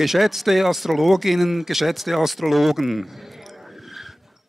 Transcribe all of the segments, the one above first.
Geschätzte Astrologinnen, geschätzte Astrologen,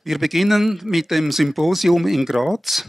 wir beginnen mit dem Symposium in Graz.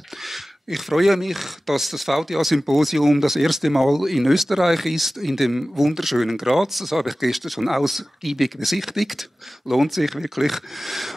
Ich freue mich, dass das VTA-Symposium das erste Mal in Österreich ist, in dem wunderschönen Graz. Das habe ich gestern schon ausgiebig besichtigt. Lohnt sich wirklich.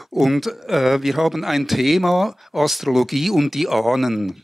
Und äh, wir haben ein Thema Astrologie und die Ahnen.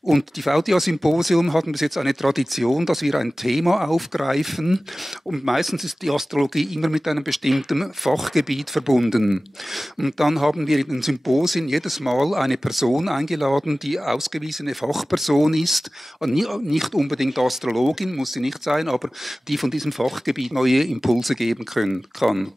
Und die VTA-Symposium hatten bis jetzt eine Tradition, dass wir ein Thema aufgreifen. Und meistens ist die Astrologie immer mit einem bestimmten Fachgebiet verbunden. Und dann haben wir in den Symposien jedes Mal eine Person eingeladen, die ausgewiesene Fachperson ist. Nicht unbedingt Astrologin, muss sie nicht sein, aber die von diesem Fachgebiet neue Impulse geben können, kann.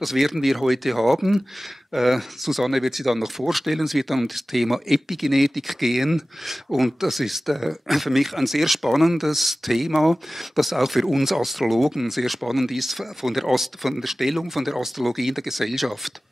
Das werden wir heute haben. Äh, Susanne wird sie dann noch vorstellen. Es wird dann um das Thema Epigenetik gehen. Und das ist äh, für mich ein sehr spannendes Thema, das auch für uns Astrologen sehr spannend ist, von der, Ast von der Stellung von der Astrologie in der Gesellschaft.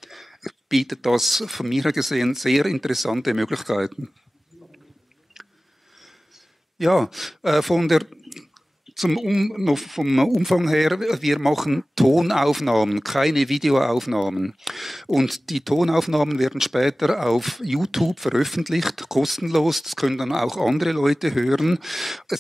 Bietet das von mir gesehen sehr interessante Möglichkeiten. Ja, äh, von der zum um, vom Umfang her, wir machen Tonaufnahmen, keine Videoaufnahmen. Und die Tonaufnahmen werden später auf YouTube veröffentlicht, kostenlos. Das können dann auch andere Leute hören.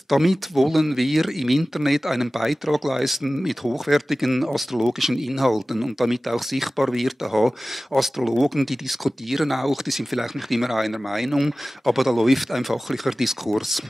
Damit wollen wir im Internet einen Beitrag leisten mit hochwertigen astrologischen Inhalten und damit auch sichtbar wird, aha, Astrologen, die diskutieren auch, die sind vielleicht nicht immer einer Meinung, aber da läuft ein fachlicher Diskurs.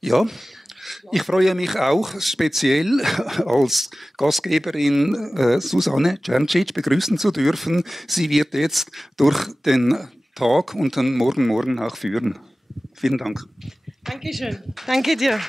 Ja, ich freue mich auch speziell als Gastgeberin äh, Susanne Czerncic begrüßen zu dürfen. Sie wird jetzt durch den Tag und den Morgen morgen auch führen. Vielen Dank. Dankeschön. Danke dir.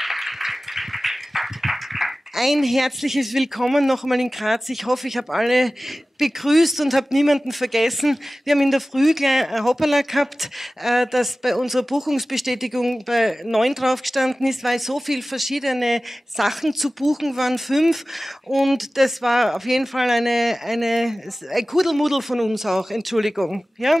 Ein herzliches Willkommen nochmal in Graz. Ich hoffe, ich habe alle begrüßt und habe niemanden vergessen. Wir haben in der Früh gleich ein Hoppala gehabt, äh, dass bei unserer Buchungsbestätigung bei neun draufgestanden ist, weil so viel verschiedene Sachen zu buchen waren, fünf. Und das war auf jeden Fall eine, eine, ein Kudelmudel von uns auch, Entschuldigung. Ja?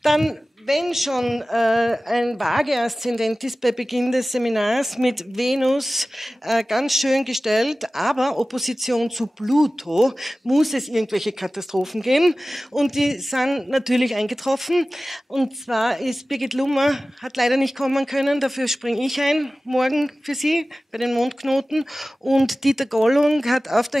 Dann wenn schon äh, ein vage Aszendent ist bei Beginn des Seminars mit Venus äh, ganz schön gestellt, aber Opposition zu Pluto, muss es irgendwelche Katastrophen geben. Und die sind natürlich eingetroffen. Und zwar ist Birgit Lummer, hat leider nicht kommen können, dafür springe ich ein, morgen für sie, bei den Mondknoten. Und Dieter Gollung hat auf der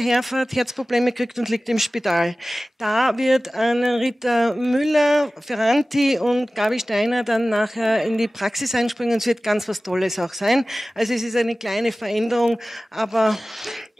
Herfahrt Herzprobleme gekriegt und liegt im Spital. Da wird Anna Rita Müller, Ferranti und Gabi Steiner dann nachher in die Praxis einspringen und es wird ganz was Tolles auch sein. Also es ist eine kleine Veränderung, aber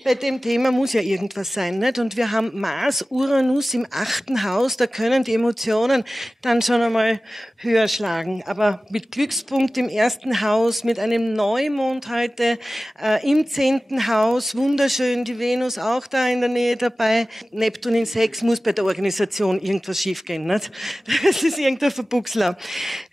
bei dem Thema muss ja irgendwas sein, nicht? Und wir haben Mars, Uranus im achten Haus, da können die Emotionen dann schon einmal höher schlagen. Aber mit Glückspunkt im ersten Haus, mit einem Neumond heute äh, im zehnten Haus, wunderschön, die Venus auch da in der Nähe dabei. Neptun in sechs muss bei der Organisation irgendwas schiefgehen, nicht? Das ist irgendein Verbuchsler.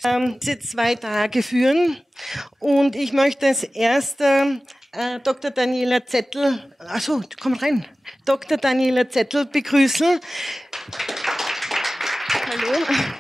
Ähm, diese zwei Tage führen und ich möchte als erster äh, Dr. Daniela Zettel, achso, komm rein, Dr. Daniela Zettel begrüßen. Hallo.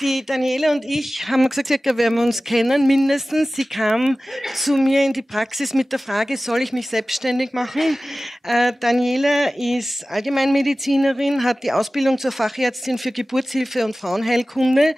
Die Daniela und ich haben gesagt, circa werden wir uns kennen, mindestens. Sie kam zu mir in die Praxis mit der Frage, soll ich mich selbstständig machen? Äh, Daniela ist Allgemeinmedizinerin, hat die Ausbildung zur Fachärztin für Geburtshilfe und Frauenheilkunde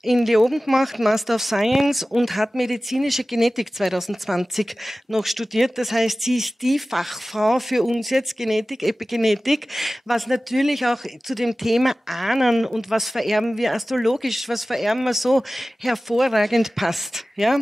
in Leoben gemacht, Master of Science und hat medizinische Genetik 2020 noch studiert. Das heißt, sie ist die Fachfrau für uns jetzt, Genetik, Epigenetik, was natürlich auch zu dem Thema Ahnen und was vererben wir astrologisch genetisch, was vererben wir so, hervorragend passt. Ja?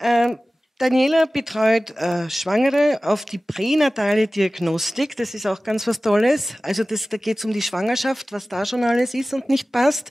Ähm, Daniela betreut äh, Schwangere auf die pränatale Diagnostik. Das ist auch ganz was Tolles. Also das, da geht es um die Schwangerschaft, was da schon alles ist und nicht passt.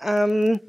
Ähm,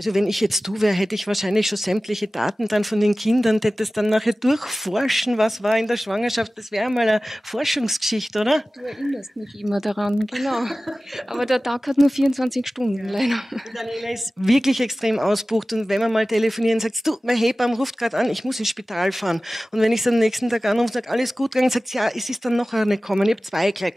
also wenn ich jetzt du wäre, hätte ich wahrscheinlich schon sämtliche Daten dann von den Kindern, hätte es dann nachher durchforschen, was war in der Schwangerschaft. Das wäre mal eine Forschungsgeschichte, oder? Du erinnerst mich immer daran, genau. Aber der Tag hat nur 24 Stunden, ja. leider. Die Daniela ist wirklich extrem ausbucht und wenn man mal telefonieren sagt, du, mein Hebamme ruft gerade an, ich muss ins Spital fahren. Und wenn ich es am nächsten Tag anrufe und sage, alles gut gegangen, sagt sie, ja, es ist dann noch eine gekommen. Ich habe zwei gleich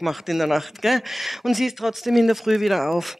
gemacht in der Nacht, gell? Und sie ist trotzdem in der Früh wieder auf.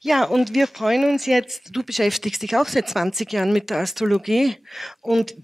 Ja, und wir freuen uns jetzt, du beschäftigst beschäftigst dich auch seit 20 Jahren mit der Astrologie und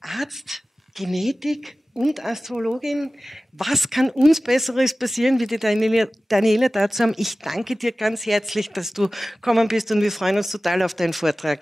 Arzt, Genetik und Astrologin. Was kann uns Besseres passieren, wie die Daniela, Daniela dazu haben? Ich danke dir ganz herzlich, dass du gekommen bist und wir freuen uns total auf deinen Vortrag.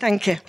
Danke.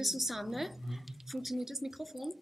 Liebe Susanne, funktioniert das Mikrofon?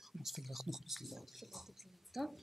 Ich muss vielleicht noch ein bisschen lauter.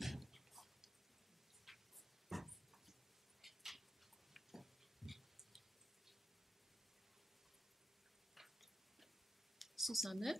Susanne?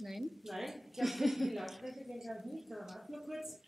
Nein? Nein, ich glaube, die Lautsprecher gehen glaube nicht, aber warte mal kurz.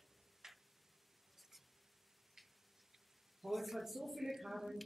Oh, es hat so viele Kabel.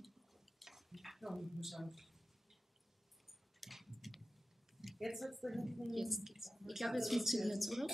Ja, mal schauen. Jetzt hat es da hinten. Jetzt geht's. Ich glaube, jetzt funktioniert es, oder?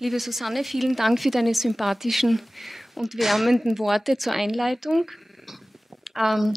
Liebe Susanne, vielen Dank für deine sympathischen und wärmenden Worte zur Einleitung. Ähm,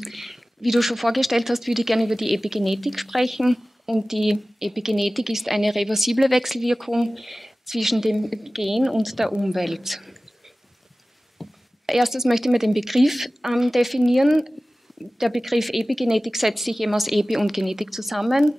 wie du schon vorgestellt hast, würde ich gerne über die Epigenetik sprechen. Und die Epigenetik ist eine reversible Wechselwirkung zwischen dem Gen und der Umwelt. Erstes möchte ich mir den Begriff ähm, definieren. Der Begriff Epigenetik setzt sich eben aus Epi und Genetik zusammen.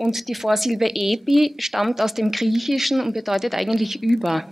Und die Vorsilbe Epi stammt aus dem Griechischen und bedeutet eigentlich über.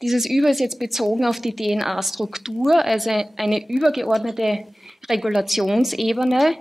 Dieses Über ist jetzt bezogen auf die DNA-Struktur, also eine übergeordnete Regulationsebene,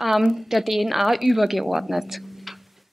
ähm, der DNA übergeordnet.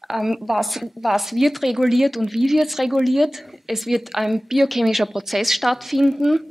Ähm, was, was wird reguliert und wie wird es reguliert? Es wird ein biochemischer Prozess stattfinden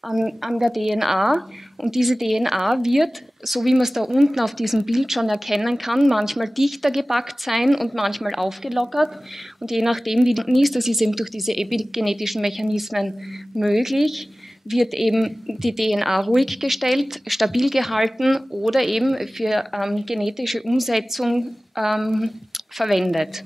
an, an der DNA und diese DNA wird, so wie man es da unten auf diesem Bild schon erkennen kann, manchmal dichter gepackt sein und manchmal aufgelockert. Und je nachdem, wie die ist, das ist eben durch diese epigenetischen Mechanismen möglich, wird eben die DNA ruhig gestellt, stabil gehalten oder eben für ähm, genetische Umsetzung ähm, verwendet.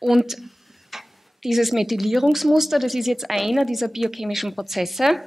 Und dieses Methylierungsmuster, das ist jetzt einer dieser biochemischen Prozesse.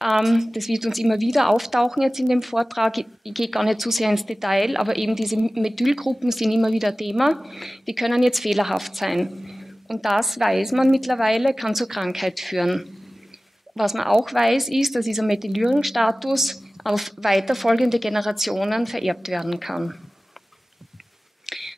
Ähm, das wird uns immer wieder auftauchen jetzt in dem Vortrag. Ich gehe gar nicht zu sehr ins Detail, aber eben diese Methylgruppen sind immer wieder Thema. Die können jetzt fehlerhaft sein. Und das weiß man mittlerweile, kann zur Krankheit führen. Was man auch weiß, ist, dass dieser Methylierungsstatus auf weiterfolgende Generationen vererbt werden kann.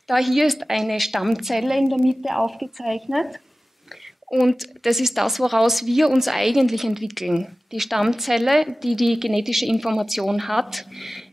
Da hier ist eine Stammzelle in der Mitte aufgezeichnet. Und das ist das, woraus wir uns eigentlich entwickeln. Die Stammzelle, die die genetische Information hat,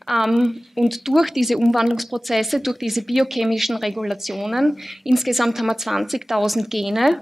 ähm, und durch diese Umwandlungsprozesse, durch diese biochemischen Regulationen, insgesamt haben wir 20.000 Gene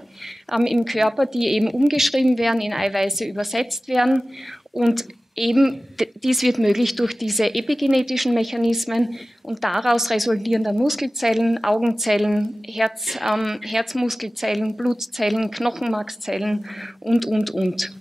ähm, im Körper, die eben umgeschrieben werden, in Eiweiße übersetzt werden. Und eben dies wird möglich durch diese epigenetischen Mechanismen und daraus resultierende Muskelzellen, Augenzellen, Herz, ähm, Herzmuskelzellen, Blutzellen, Knochenmarkszellen und, und, und.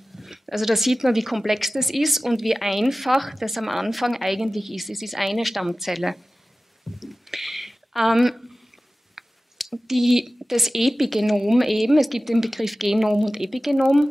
Also da sieht man, wie komplex das ist und wie einfach das am Anfang eigentlich ist. Es ist eine Stammzelle. Ähm, die, das Epigenom eben, es gibt den Begriff Genom und Epigenom,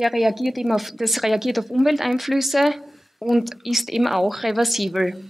der reagiert eben auf, das reagiert auf Umwelteinflüsse und ist eben auch reversibel.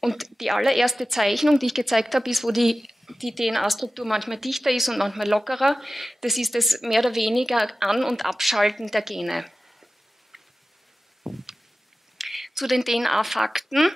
Und die allererste Zeichnung, die ich gezeigt habe, ist, wo die, die DNA-Struktur manchmal dichter ist und manchmal lockerer. Das ist das mehr oder weniger An- und Abschalten der Gene. Zu den DNA-Fakten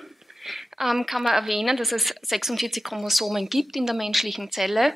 ähm, kann man erwähnen, dass es 46 Chromosomen gibt in der menschlichen Zelle,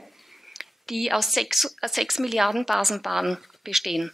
die aus 6, 6 Milliarden Basenpaaren bestehen.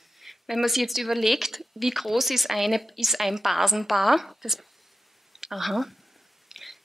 Wenn man sich jetzt überlegt, wie groß ist, eine, ist ein Basenpaar, das, aha,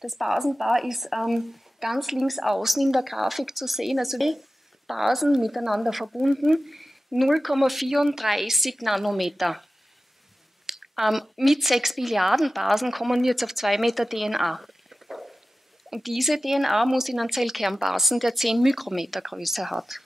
das Basenpaar ist ähm, ganz links außen in der Grafik zu sehen, also die Basen miteinander verbunden, 0,34 Nanometer. Ähm, mit 6 Milliarden Basen kommen wir jetzt auf 2 Meter DNA. Und diese DNA muss in einen Zellkern passen, der 10 Mikrometer Größe hat.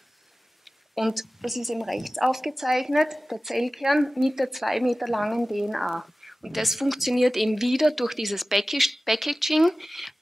Und das ist im rechts aufgezeichnet, der Zellkern mit der 2 Meter langen DNA. Und das funktioniert eben wieder durch dieses Packaging,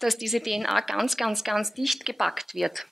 dass diese DNA ganz, ganz, ganz dicht gepackt wird.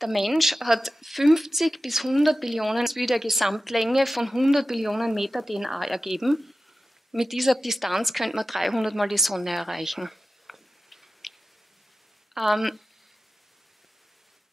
Der Mensch hat 50 bis 100 Billionen wie der Gesamtlänge von 100 Billionen Meter DNA ergeben. Mit dieser Distanz könnte man 300 Mal die Sonne erreichen. Ähm,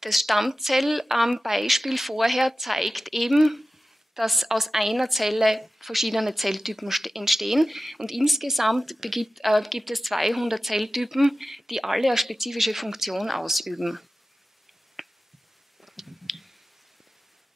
das Stammzellbeispiel vorher zeigt eben, dass aus einer Zelle verschiedene Zelltypen entstehen. Und insgesamt gibt, äh, gibt es 200 Zelltypen, die alle eine spezifische Funktion ausüben.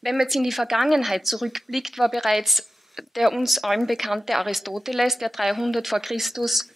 Wenn man jetzt in die Vergangenheit zurückblickt, war bereits der uns allen bekannte Aristoteles, der 300 vor Christus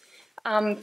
ähm,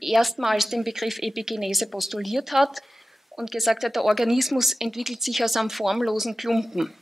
erstmals den Begriff Epigenese postuliert hat und gesagt hat, der Organismus entwickelt sich aus einem formlosen Klumpen.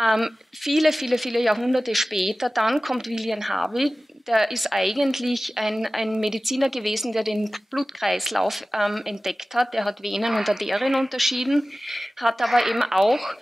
Ähm, viele, viele, viele Jahrhunderte später, dann kommt William Harvey, der ist eigentlich ein, ein Mediziner gewesen, der den Blutkreislauf ähm, entdeckt hat. Der hat Venen und Arterien unterschieden, hat aber eben auch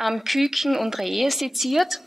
ähm, Küken und Rehe seziert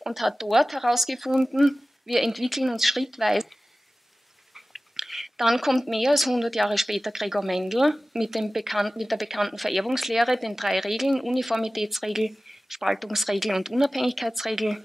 und hat dort herausgefunden, wir entwickeln uns schrittweise. Dann kommt mehr als 100 Jahre später Gregor Mendel mit, bekannt, mit der bekannten Vererbungslehre, den drei Regeln, Uniformitätsregel, Spaltungsregel und Unabhängigkeitsregel.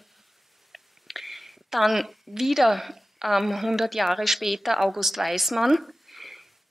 Dann wieder ähm, 100 Jahre später August Weismann.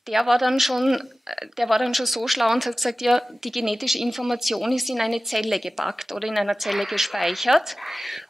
Der war, dann schon, äh, der war dann schon so schlau und hat gesagt, ja, die genetische Information ist in eine Zelle gepackt oder in einer Zelle gespeichert.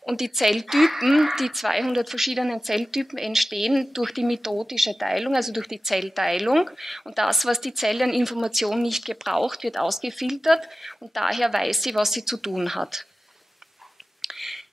Und die Zelltypen, die 200 verschiedenen Zelltypen entstehen durch die mitotische Teilung, also durch die Zellteilung. Und das, was die Zelle an Information nicht gebraucht, wird ausgefiltert und daher weiß sie, was sie zu tun hat.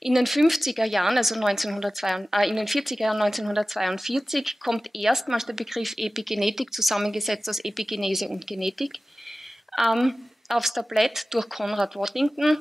In den 50er Jahren, also 1942, äh, in den 40er Jahren 1942, kommt erstmals der Begriff Epigenetik, zusammengesetzt aus Epigenese und Genetik, ähm, aufs Tablett durch Konrad Waddington.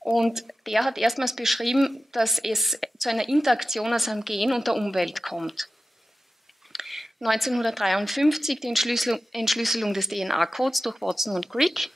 Und der hat erstmals beschrieben, dass es zu einer Interaktion aus einem Gen und der Umwelt kommt. 1953 die Entschlüsselung des DNA-Codes durch Watson und Crick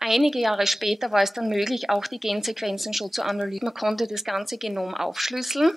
Einige Jahre später war es dann möglich, auch die Gensequenzen schon zu analysieren. Man konnte das ganze Genom aufschlüsseln.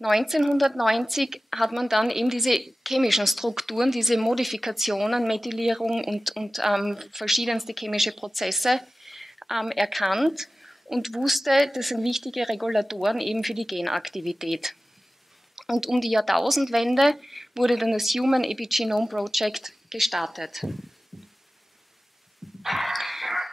1990 hat man dann eben diese chemischen Strukturen, diese Modifikationen, Methylierung und, und ähm, verschiedenste chemische Prozesse ähm, erkannt und wusste, das sind wichtige Regulatoren eben für die Genaktivität. Und um die Jahrtausendwende wurde dann das Human Epigenome Project gestartet.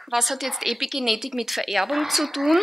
Was hat jetzt Epigenetik mit Vererbung zu tun?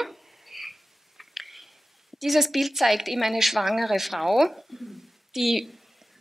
Dieses Bild zeigt eben eine schwangere Frau, die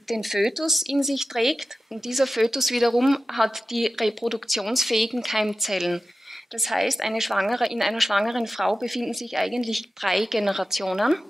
den Fötus in sich trägt und dieser Fötus wiederum hat die reproduktionsfähigen Keimzellen. Das heißt, eine in einer schwangeren Frau befinden sich eigentlich drei Generationen.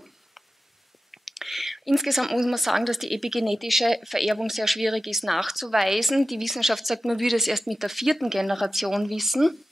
Insgesamt muss man sagen, dass die epigenetische Vererbung sehr schwierig ist nachzuweisen. Die Wissenschaft sagt, man würde es erst mit der vierten Generation wissen.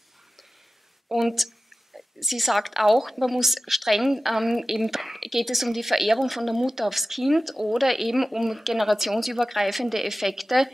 Und sie sagt auch, man muss streng, ähm, eben geht es um die Vererbung von der Mutter aufs Kind oder eben um generationsübergreifende Effekte,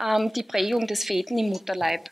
ähm, die Prägung des Feten im Mutterleib.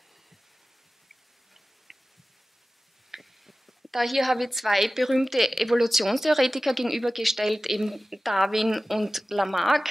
Da hier habe ich zwei berühmte Evolutionstheoretiker gegenübergestellt, eben Darwin und Lamarck.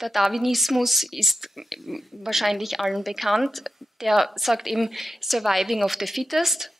Der Darwinismus ist wahrscheinlich allen bekannt. Der sagt eben Surviving of the Fittest.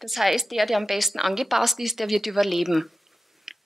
Das heißt, der, der am besten angepasst ist, der wird überleben.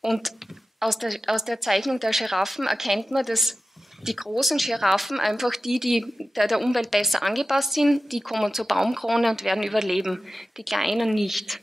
Und aus der, aus der Zeichnung der Giraffen erkennt man, dass die großen Giraffen einfach die, die der, der Umwelt besser angepasst sind, die kommen zur Baumkrone und werden überleben. Die kleinen nicht.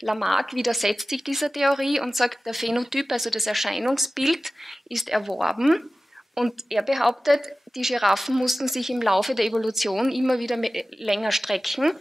Lamarck widersetzt sich dieser Theorie und sagt, der Phänotyp, also das Erscheinungsbild, ist erworben. Und er behauptet, die Giraffen mussten sich im Laufe der Evolution immer wieder länger strecken,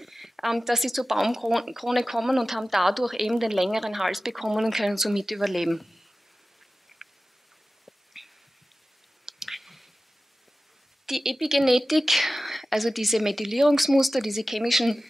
ähm, dass sie zur Baumkrone kommen und haben dadurch eben den längeren Hals bekommen und können somit überleben. Die Epigenetik, also diese Methylierungsmuster, diese chemischen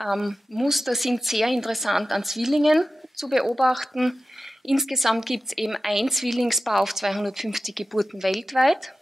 ähm, Muster sind sehr interessant an Zwillingen zu beobachten. Insgesamt gibt es eben ein Zwillingspaar auf 250 Geburten weltweit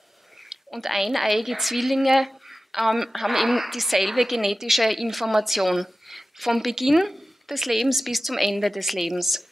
und eineiige Zwillinge ähm, haben eben dieselbe genetische Information. Vom Beginn des Lebens bis zum Ende des Lebens.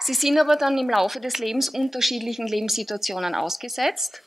Sie sind aber dann im Laufe des Lebens unterschiedlichen Lebenssituationen ausgesetzt.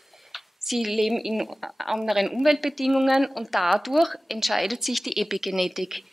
Sie leben in anderen Umweltbedingungen und dadurch entscheidet sich die Epigenetik.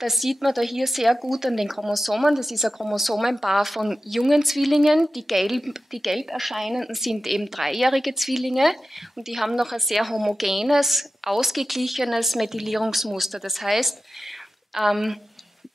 Das sieht man da hier sehr gut an den Chromosomen. Das ist ein Chromosomenpaar von jungen Zwillingen. Die gelb, die gelb erscheinenden sind eben dreijährige Zwillinge und die haben noch ein sehr homogenes, ausgeglichenes Methylierungsmuster. Das heißt, ähm,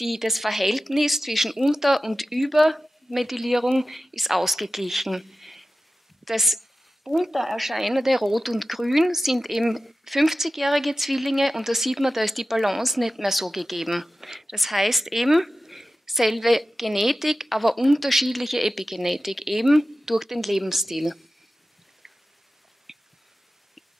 die, das Verhältnis zwischen Unter- und Übermethylierung ist ausgeglichen. Das bunter erscheinende Rot und Grün sind eben 50-jährige Zwillinge und da sieht man, da ist die Balance nicht mehr so gegeben. Das heißt eben, selbe Genetik, aber unterschiedliche Epigenetik, eben durch den Lebensstil.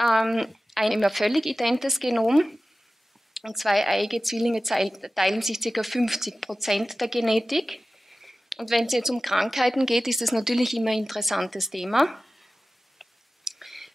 Ähm, ein immer völlig identes Genom und zwei eigene Zwillinge teilen sich ca. 50 Prozent der Genetik. Und wenn es jetzt um Krankheiten geht, ist das natürlich immer ein interessantes Thema.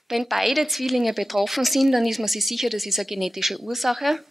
Wenn beide Zwillinge betroffen sind, dann ist man sich sicher, das ist eine genetische Ursache.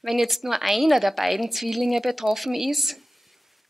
Wenn jetzt nur einer der beiden Zwillinge betroffen ist,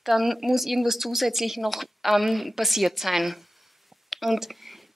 dann muss irgendwas zusätzlich noch ähm, passiert sein. Und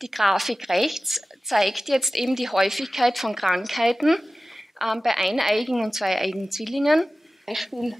die Grafik rechts zeigt jetzt eben die Häufigkeit von Krankheiten ähm, bei eineigen und zweieigen Zwillingen. Beispiel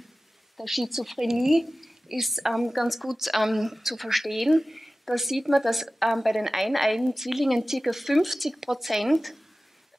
der Schizophrenie ist ähm, ganz gut ähm, zu verstehen. Da sieht man, dass ähm, bei den eineigen Zwillingen ca. 50 Prozent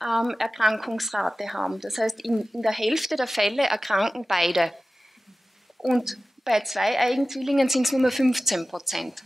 ähm, Erkrankungsrate haben. Das heißt, in, in, der Hälfte der Fälle erkranken beide. Und bei zweieigen Zwillingen sind es nur mehr 15 Prozent.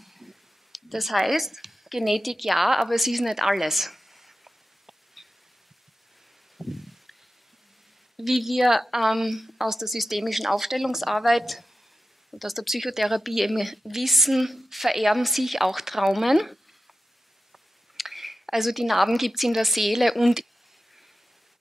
Das heißt, Genetik ja, aber es ist nicht alles. Wie wir ähm, aus der systemischen Aufstellungsarbeit und aus der Psychotherapie eben wissen, vererben sich auch Traumen. Also die Narben gibt es in der Seele und,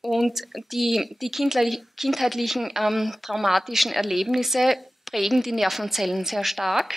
und die, die kindheitlichen ähm, traumatischen Erlebnisse prägen die Nervenzellen sehr stark.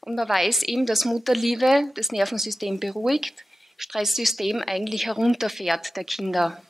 Und man weiß eben, dass Mutterliebe das Nervensystem beruhigt, Stresssystem eigentlich herunterfährt der Kinder.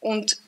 Und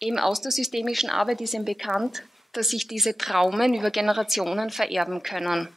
eben aus der systemischen Arbeit ist eben bekannt, dass sich diese Traumen über Generationen vererben können.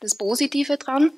Das Positive daran,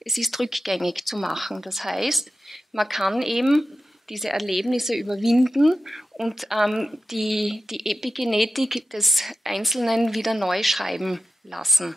es ist rückgängig zu machen. Das heißt, man kann eben diese Erlebnisse überwinden und ähm, die, die Epigenetik des Einzelnen wieder neu schreiben lassen.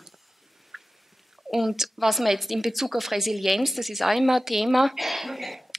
Und was man jetzt in Bezug auf Resilienz, das ist auch immer ein Thema,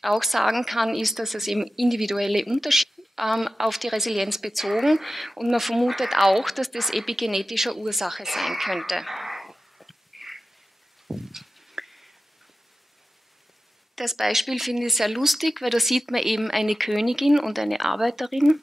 auch sagen kann, ist, dass es eben individuelle Unterschiede auf die Resilienz bezogen und man vermutet auch, dass das epigenetischer Ursache sein könnte. Das Beispiel finde ich sehr lustig, weil da sieht man eben eine Königin und eine Arbeiterin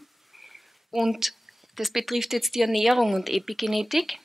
und das betrifft jetzt die Ernährung und Epigenetik.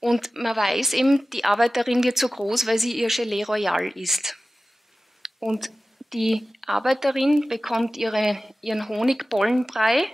Und man weiß eben, die Arbeiterin wird so groß, weil sie ihr Gelee Royal isst. Und die Arbeiterin bekommt ihre, ihren Honigbollenbrei.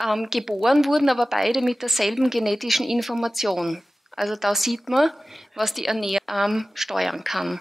Ähm, geboren wurden aber beide mit derselben genetischen Information. Also da sieht man, was die Ernährung ähm, steuern kann.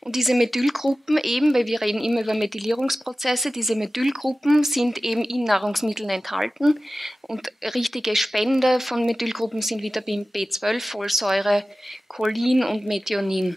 Und diese Methylgruppen eben, weil wir reden immer über Methylierungsprozesse, diese Methylgruppen sind eben in Nahrungsmitteln enthalten und richtige Spender von Methylgruppen sind Vitamin B12, Folsäure, Cholin und Methionin.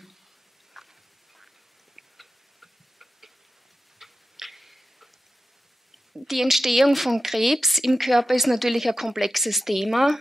Die Entstehung von Krebs im Körper ist natürlich ein komplexes Thema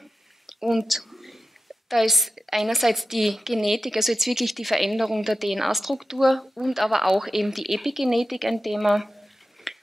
und da ist einerseits die Genetik, also jetzt wirklich die Veränderung der DNA-Struktur und aber auch eben die Epigenetik ein Thema.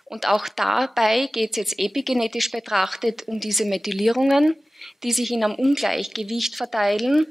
Und auch dabei geht es jetzt epigenetisch betrachtet um diese Methylierungen, die sich in einem Ungleichgewicht verteilen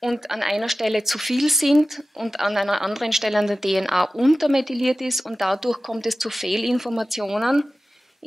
und an einer Stelle zu viel sind und an einer anderen Stelle an der DNA untermethyliert ist und dadurch kommt es zu Fehlinformationen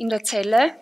in der Zelle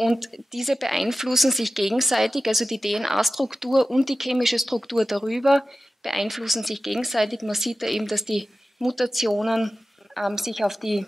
und diese beeinflussen sich gegenseitig, also die DNA-Struktur und die chemische Struktur darüber beeinflussen sich gegenseitig. Man sieht da eben, dass die Mutationen ähm, sich auf die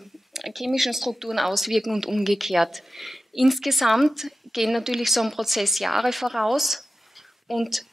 chemischen Strukturen auswirken und umgekehrt. Insgesamt gehen natürlich so ein Prozess Jahre voraus und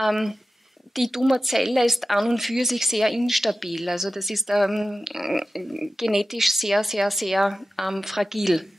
ähm, die Tumorzelle ist an und für sich sehr instabil. Also das ist ähm, genetisch sehr, sehr, sehr ähm, fragil.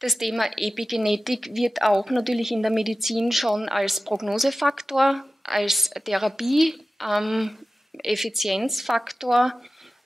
Das Thema Epigenetik wird auch natürlich in der Medizin schon als Prognosefaktor, als Therapie, ähm, Effizienzfaktor,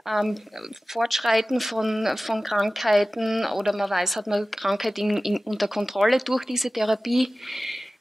ähm, Fortschreiten von, von Krankheiten oder man weiß, hat man Krankheit in, in, unter Kontrolle durch diese Therapie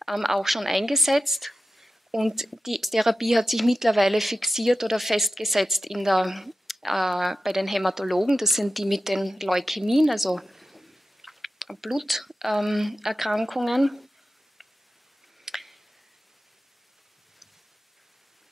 ähm, auch schon eingesetzt. Und die Therapie hat sich mittlerweile fixiert oder festgesetzt in der, äh, bei den Hämatologen. Das sind die mit den Leukämien, also Bluterkrankungen.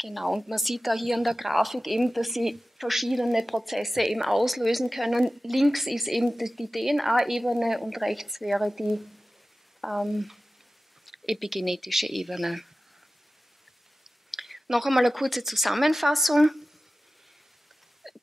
Genau, und man sieht da hier in der Grafik eben, dass sie verschiedene Prozesse eben auslösen können. Links ist eben die DNA-Ebene und rechts wäre die ähm, epigenetische Ebene. Noch einmal eine kurze Zusammenfassung.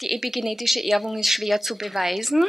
Die epigenetische Erbung ist schwer zu beweisen.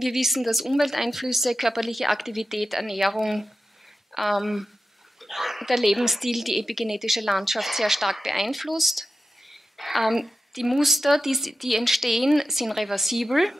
Wir wissen, dass Umwelteinflüsse, körperliche Aktivität, Ernährung, ähm, der Lebensstil die epigenetische Landschaft sehr stark beeinflusst. Ähm, die Muster, die, die, entstehen, sind reversibel.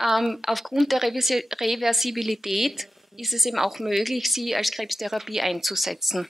Ähm, aufgrund der Reversibilität ist es eben auch möglich, sie als Krebstherapie einzusetzen.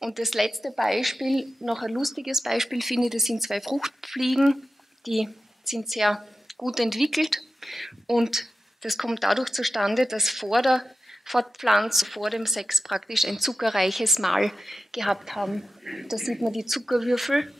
Und das letzte Beispiel, noch ein lustiges Beispiel finde ich, das sind zwei Fruchtfliegen, die sind sehr gut entwickelt und das kommt dadurch zustande, dass vor der Fortpflanzung, vor dem Sex praktisch ein zuckerreiches Mahl gehabt haben. Da sieht man die Zuckerwürfel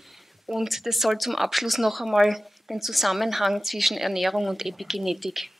und das soll zum Abschluss noch einmal den Zusammenhang zwischen Ernährung und Epigenetik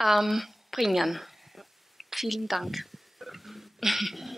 ähm, bringen. Vielen Dank.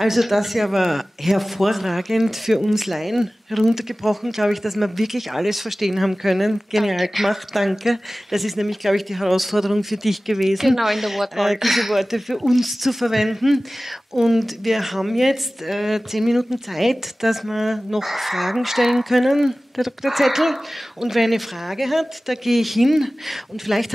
Also das ja war hervorragend für uns Laien heruntergebrochen, glaube ich, dass wir wirklich alles verstehen haben können. Genial danke. gemacht, danke. Das ist nämlich, glaube ich, die Herausforderung für dich gewesen. Genau, in der Wortwahl. Äh, diese Worte für uns zu verwenden. Und wir haben jetzt äh, zehn Minuten Zeit, dass wir noch Fragen stellen können, der Dr. Zettel. Und wer eine Frage hat, da gehe ich hin. Und vielleicht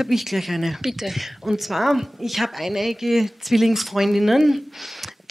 habe ich gleich eine. Bitte. Und zwar, ich habe einige Zwillingsfreundinnen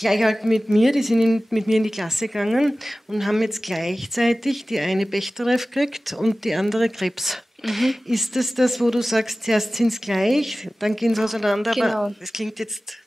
gleich halt mit mir, die sind in, mit mir in die Klasse gegangen und haben jetzt gleichzeitig die eine Bechterew gekriegt und die andere Krebs. Mhm. Ist das das, wo du sagst, zuerst sind es gleich, dann gehen sie auseinander? Genau. Aber das klingt jetzt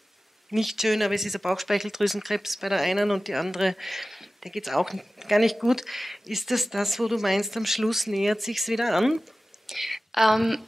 nicht schön, aber es ist ein Bauchspeicheldrüsenkrebs bei der einen und die andere, der geht es auch gar nicht gut. Ist das das, wo du meinst, am Schluss nähert sich es wieder an? Ähm,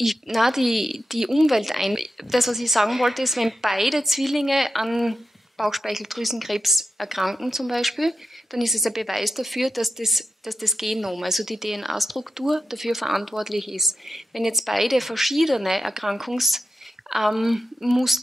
ich, na, die, die Umwelt ein. Das, was ich sagen wollte, ist, wenn beide Zwillinge an Bauchspeicheldrüsenkrebs erkranken zum Beispiel, dann ist es ein Beweis dafür, dass das, dass das Genom, also die DNA-Struktur, dafür verantwortlich ist. Wenn jetzt beide verschiedene Erkrankungsmuster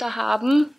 ähm, haben,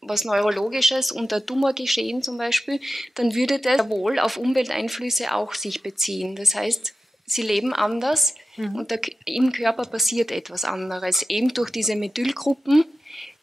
was Neurologisches und der Tumorgeschehen zum Beispiel, dann würde das wohl auf Umwelteinflüsse auch sich beziehen. Das heißt, sie leben anders mhm. und der, im Körper passiert etwas anderes, eben durch diese Methylgruppen,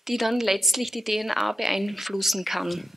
die dann letztlich die DNA beeinflussen kann.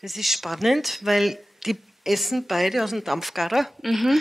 Das ist spannend, weil die essen beide aus dem Dampfgarer. Mhm.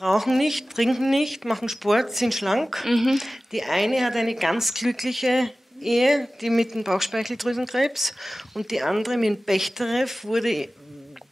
Rauchen nicht, trinken nicht, machen Sport, sind schlank. Mhm. Die eine hat eine ganz glückliche Ehe, die mit dem Bauchspeicheldrüsenkrebs, und die andere mit Bechterew wurde,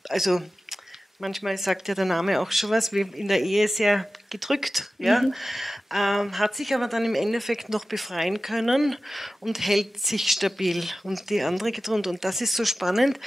also manchmal sagt ja der Name auch schon was, wie in der Ehe sehr gedrückt, ja, mhm. ähm, hat sich aber dann im Endeffekt noch befreien können und hält sich stabil und die andere gedrunter. Und das ist so spannend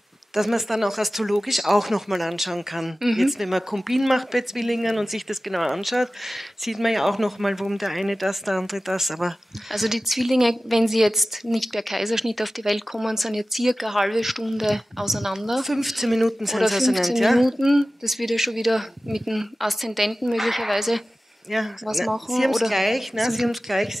dass man es dann auch astrologisch auch nochmal anschauen kann. Mhm. Jetzt, wenn man Kombin macht bei Zwillingen und sich das genau anschaut, sieht man ja auch nochmal, warum der eine das, der andere das. Aber also die Zwillinge, wenn sie jetzt nicht per Kaiserschnitt auf die Welt kommen, sind ja circa eine halbe Stunde auseinander. 15 Minuten sind Oder 15 Minuten. Das wird ja schon wieder mit dem Aszendenten möglicherweise ja, was na, machen. Sie haben es gleich, nein, Sie haben es gleich, es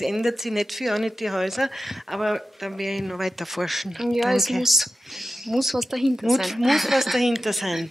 ändert sich nicht viel, auch nicht die Häuser, aber da werde ich noch weiter forschen. Ja, Danke. es muss, muss was dahinter muss, sein. Muss was dahinter sein.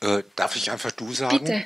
Äh, darf ich einfach du sagen? Bitte.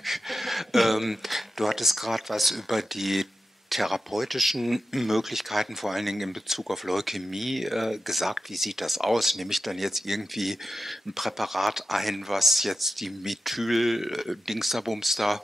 ähm, du hattest gerade was über die therapeutischen Möglichkeiten, vor allen Dingen in Bezug auf Leukämie, äh, gesagt. Wie sieht das aus? Nehme ich dann jetzt irgendwie ein Präparat ein, was jetzt die Methyl-Dingsterbumster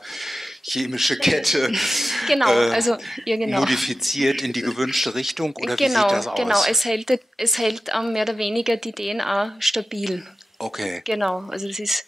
chemische Kette genau, äh, also, ja, genau. modifiziert in die gewünschte Richtung? Oder genau, wie sieht das aus? Genau, es hält, es hält ähm, mehr oder weniger die DNA stabil. Okay. Genau, also das ist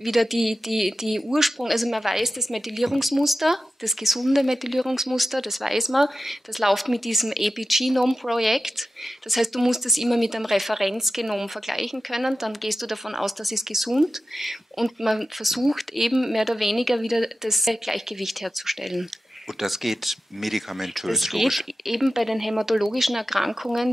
wieder die, die, die Ursprung, also man weiß das Methylierungsmuster, das gesunde Methylierungsmuster, das weiß man, das läuft mit diesem Epigenom-Projekt. Das heißt, du musst das immer mit einem Referenzgenom vergleichen können, dann gehst du davon aus, das ist gesund und man versucht eben mehr oder weniger wieder das Gleichgewicht herzustellen. Und das geht medikamentös, das logisch? Geht eben bei den hämatologischen Erkrankungen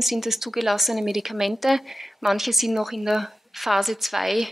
sind es zugelassene Medikamente. Manche sind noch in der Phase 2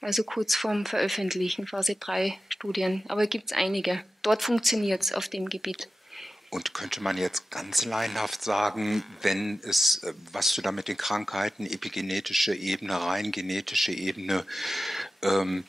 also kurz vorm Veröffentlichen, Phase 3 Studien. Aber gibt es einige. Dort funktioniert es auf dem Gebiet. Und könnte man jetzt ganz laienhaft sagen, wenn es, äh, was du da mit den Krankheiten, epigenetische Ebene, rein genetische Ebene, ähm,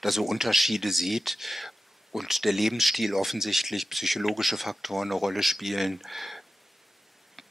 da so Unterschiede sieht und der Lebensstil offensichtlich psychologische Faktoren eine Rolle spielen,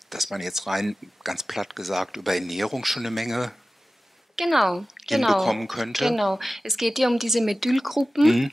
dass man jetzt rein ganz platt gesagt über Ernährung schon eine Menge genau, genau, hinbekommen könnte. Genau. Es geht ja um diese Methylgruppen, mhm.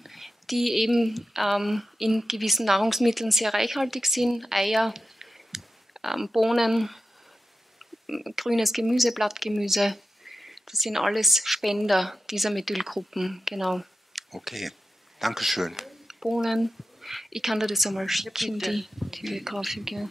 die eben ähm, in gewissen Nahrungsmitteln sehr reichhaltig sind. Eier, ähm, Bohnen, grünes Gemüse, Blattgemüse. Das sind alles Spender dieser Methylgruppen, genau. Okay, Dankeschön. Bohnen. Ich kann dir das einmal schicken, ja, die, die Grafik. Ja.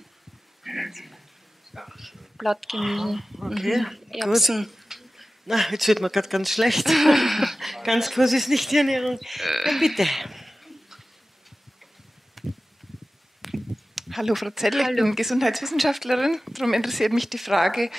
Blattgemüse. Okay, mhm. Erbsen. Gut. Na, jetzt wird mir gerade ganz schlecht. ganz kurz ist nicht die Ernährung. Ja, bitte. Hallo Frau Zelle, ich bin Gesundheitswissenschaftlerin. Darum interessiert mich die Frage,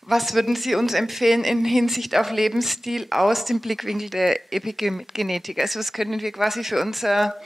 was würden Sie uns empfehlen in Hinsicht auf Lebensstil aus dem Blickwinkel der Epigenetik? Also was können wir quasi für unser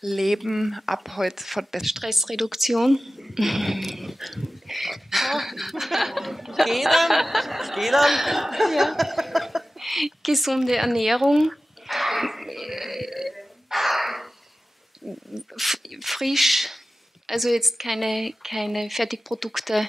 Leben ab heute verbessern? Stressreduktion. Geh dann, geh dann. Ja. Gesunde Ernährung, frisch, also jetzt keine, keine Fertigprodukte,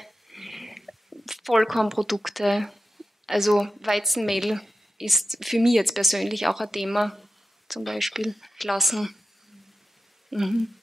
Vollkornprodukte, also Weizenmehl ist für mich jetzt persönlich auch ein Thema, zum Beispiel Klassen. Mhm.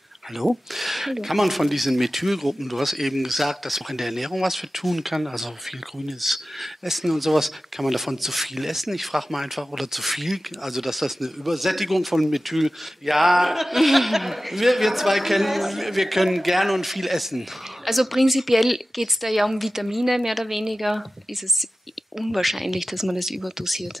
Hallo? Hallo? Kann man von diesen Methylgruppen, du hast eben gesagt, dass man in der Ernährung was für tun kann, also viel grünes Essen und sowas, kann man davon zu viel essen? Ich frage mal einfach, oder zu viel, also dass das eine Übersättigung von Methyl, ja, wir, wir zwei kennen, wir können gerne und viel essen. Also prinzipiell geht es da ja um Vitamine, mehr oder weniger ist es unwahrscheinlich, dass man das überdosiert.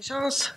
Die Chance.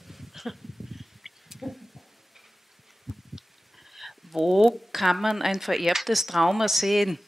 Wo kann man ein vererbtes Trauma sehen?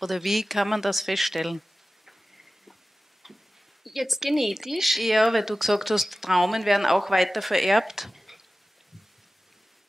Oder wie kann man das feststellen? Jetzt genetisch? Ja, weil du gesagt hast, Traumen werden auch weiter vererbt.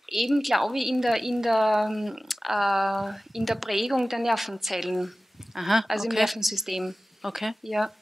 Eben, glaube ich, in der, in der, äh, in der Prägung der Nervenzellen. Aha, also okay. im Nervensystem. Okay. Ja.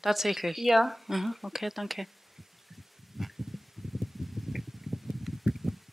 Tatsächlich? Ja. Aha, okay, danke.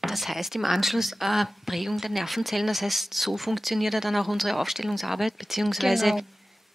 Das heißt im Anschluss äh, Prägung der Nervenzellen, das heißt, so funktioniert ja dann auch unsere Aufstellungsarbeit, beziehungsweise genau.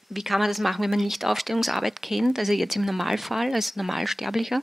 wie kann man das machen, wenn man nicht Aufstellungsarbeit kennt, also jetzt im Normalfall als Normalsterblicher?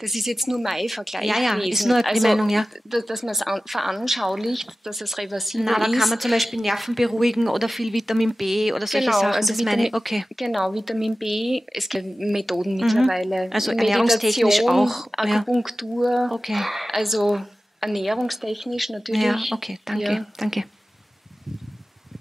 Das ist jetzt nur mein Vergleich. Ja, ja, gewesen. ist nur die also, Meinung, ja. Dass man es veranschaulicht, dass es reversibel Na, ist. da kann man zum Beispiel Nerven beruhigen oder viel Vitamin B oder solche genau, Sachen. Also das Vitamin, meine okay. Genau, Vitamin B, es gibt Methoden mhm. mittlerweile. Also ernährungstechnisch auch. Akupunktur. Ja. Okay. Also ernährungstechnisch natürlich. Ja, okay, danke, ja. danke.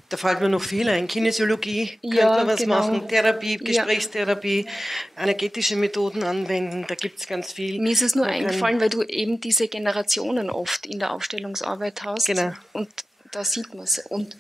Da fällt mir noch viel ein. Kinesiologie ja, könnte man was genau. machen, Therapie, Gesprächstherapie, ja. energetische Methoden anwenden, da gibt es ganz viel. Mir ist es nur man eingefallen, weil du eben diese Generationen oft in der Aufstellungsarbeit hast. Genau. Und da sieht man es. Und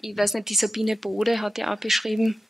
ich weiß nicht, die Sabine Bode hat ja auch beschrieben,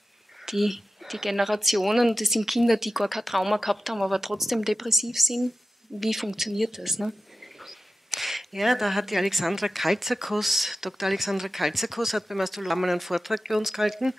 die, die Generationen, das sind Kinder, die gar kein Trauma gehabt haben, aber trotzdem depressiv sind. Wie funktioniert das? Ne? Ja, da hat die Alexandra Kalzakos, Dr. Alexandra Kalzakos hat beim Astrologen einen Vortrag bei uns gehalten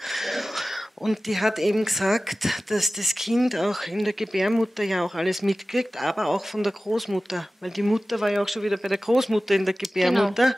und die hat eben gesagt, dass das Kind auch in der Gebärmutter ja auch alles mitkriegt, aber auch von der Großmutter, weil die Mutter war ja auch schon wieder bei der Großmutter in der Gebärmutter.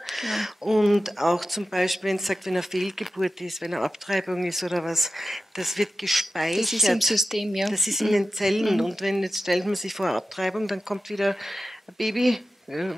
Genau. Und auch zum Beispiel, wenn es sagt, wenn eine Fehlgeburt ist, wenn eine Abtreibung ist oder was, das wird gespeichert. Das ist im System, ja. Das ist in den Zellen. Mhm. Und wenn jetzt stellt man sich vor Abtreibung, dann kommt wieder ein Baby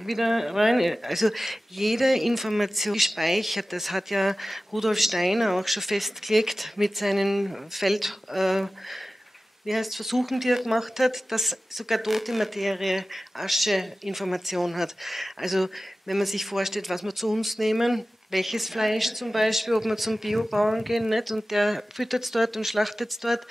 wieder rein. Also jede Information gespeichert. Das hat ja Rudolf Steiner auch schon festgelegt mit seinen Feld, äh, wie heißt Versuchen, die er gemacht hat, dass sogar tote Materie Asche Information hat. Also wenn man sich vorstellt, was wir zu uns nehmen, welches Fleisch zum Beispiel, ob wir zum Biobauern gehen, nicht, und der füttert es dort und schlachtet es dort,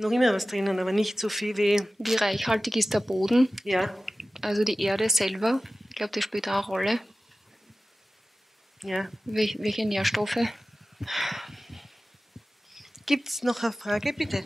noch immer was drinnen, aber nicht so viel wie. Wie reichhaltig ist der Boden? Ja. Also die Erde selber, ich glaube, das spielt auch eine Rolle. Ja. Wel welche Nährstoffe? Gibt es noch eine Frage, bitte?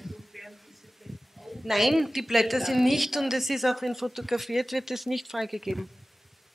Nein, die Blätter sind nicht und es ist auch, wenn fotografiert wird, es nicht freigegeben.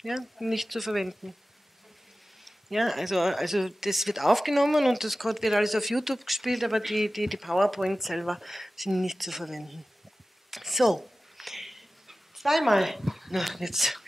Ja, nicht zu verwenden. Ja, also, also das wird aufgenommen und das wird alles auf YouTube gespielt, aber die, die, die PowerPoint selber sind nicht zu verwenden. So, Zweimal. Na, jetzt.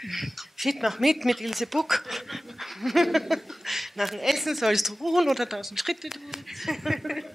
Fit, mach mit mit Ilse Buck. Nach dem Essen sollst du ruhen oder tausend Schritte tun.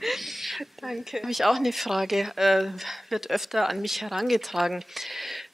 Danke. Habe ich auch eine Frage, äh, wird öfter an mich herangetragen.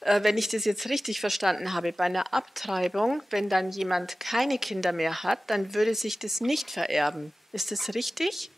Äh, wenn ich das jetzt richtig verstanden habe, bei einer Abtreibung, wenn dann jemand keine Kinder mehr hat, dann würde sich das nicht vererben. Ist das richtig?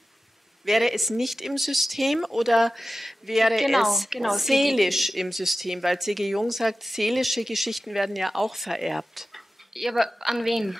Wäre es nicht im System oder wäre genau, es genau, seelisch im System? Weil C.G. Jung sagt, seelische Geschichten werden ja auch vererbt. Ja, aber an wen?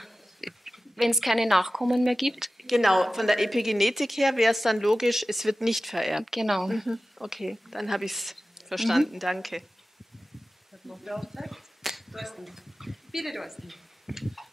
Wenn es keine Nachkommen mehr gibt? Genau, von der Epigenetik her wäre es dann logisch, es wird nicht vererbt. Genau. Mhm. Okay, dann habe ich es verstanden. Mhm. Danke. Bitte, Thorsten.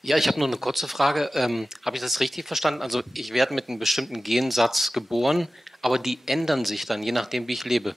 Ja, ich habe nur eine kurze Frage. Ähm, habe ich das richtig verstanden? Also ich werde mit einem bestimmten Gensatz geboren, aber die ändern sich dann, je nachdem, wie ich lebe.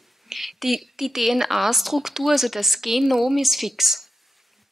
Die, die DNA-Struktur, also das Genom ist fix.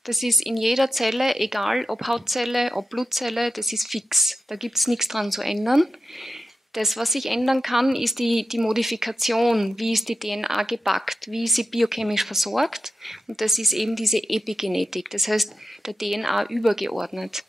Das ist in jeder Zelle, egal ob Hautzelle, ob Blutzelle, das ist fix. Da gibt es nichts dran zu ändern. Das, was sich ändern kann, ist die, die Modifikation. Wie ist die DNA gepackt? Wie ist sie biochemisch versorgt? Und das ist eben diese Epigenetik. Das heißt, der DNA übergeordnet.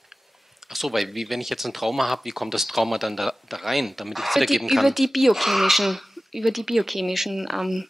Ach so, weil wie, wenn ich jetzt ein Trauma habe, wie kommt das Trauma dann da, da rein, damit ich es wiedergeben kann? Über die biochemischen, über die biochemischen ähm,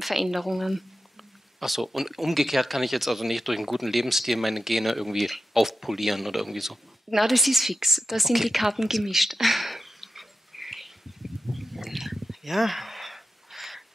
Veränderungen. Ach so, und umgekehrt kann ich jetzt also nicht durch einen guten Lebensstil meine Gene irgendwie aufpolieren oder irgendwie so? Na, das ist fix. Da sind die Karten gemischt. Ja,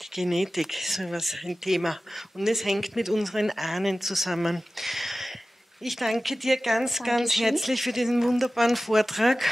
die Genetik ist sowas ein Thema und es hängt mit unseren Ahnen zusammen. Ich danke dir ganz, Dankeschön. ganz herzlich für diesen wunderbaren Vortrag.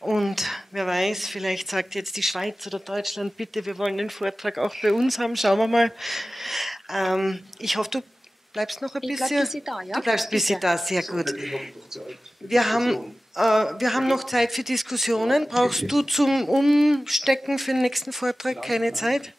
Und wer weiß, vielleicht sagt jetzt die Schweiz oder Deutschland, bitte, wir wollen den Vortrag auch bei uns haben. Schauen wir mal. Ähm, ich hoffe, du bleibst noch ein ich bisschen. Bleib da, ja? Du bleibst ein bisschen da, sehr gut. Wir haben wir haben noch Zeit für Diskussionen. Brauchst du zum Umstecken für den nächsten Vortrag keine Zeit?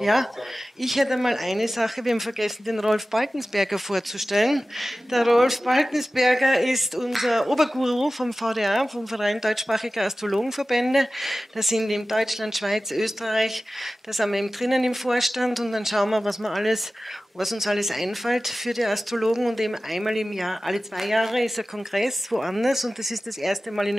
Ja, ich hätte mal eine Sache, wir haben vergessen, den Rolf Balkensberger vorzustellen. Der Rolf Balkensberger ist unser Oberguru vom VDA, vom Verein Deutschsprachiger Astrologenverbände. Da sind in Deutschland, Schweiz, Österreich, da sind wir eben drinnen im Vorstand und dann schauen wir, was, wir alles, was uns alles einfällt für die Astrologen und eben einmal im Jahr, alle zwei Jahre ist ein Kongress woanders und das ist das erste Mal in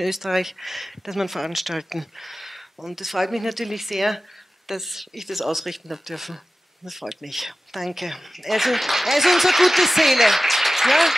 Österreich, dass man veranstalten. Und es freut mich natürlich sehr, dass ich das ausrichten habe dürfen. Das freut mich. Danke. Er ist, er ist unsere gute Seele. Ja?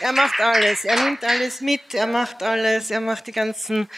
Er macht alles. Er nimmt alles mit. Er macht alles. Er macht die ganzen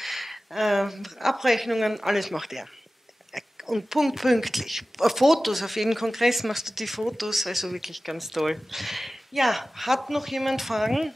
äh, Abrechnungen. Alles macht er. Und punkt pünktlich. Fotos, auf jeden Kongress machst du die Fotos. Also wirklich ganz toll. Ja, hat noch jemand Fragen?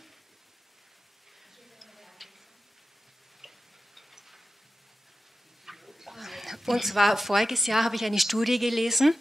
Und zwar voriges Jahr habe ich eine Studie gelesen,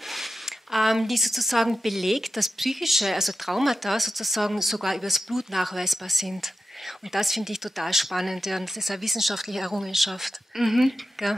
ähm, die sozusagen belegt, dass psychische, also Traumata sozusagen sogar übers Blut nachweisbar sind. Und das finde ich total spannend. Ja. Das ist eine wissenschaftliche Errungenschaft. Mhm. Ja.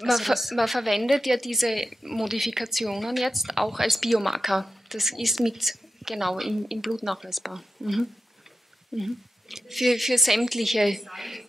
Man, also ver man, verwendet ja diese Modifikationen jetzt auch als Biomarker. Das ist mit genau, im, im Blut nachweisbar. Mhm. Mhm. Für, für sämtliche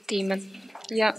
Themen. Ja.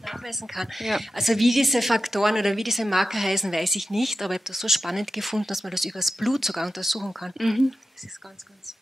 Nachweisen kann. Ja. Also wie diese Faktoren oder wie diese Marker heißen, weiß ich nicht, aber ich habe das so spannend gefunden, dass man das übers Blut sogar untersuchen kann. Mhm. Das ist ganz, ganz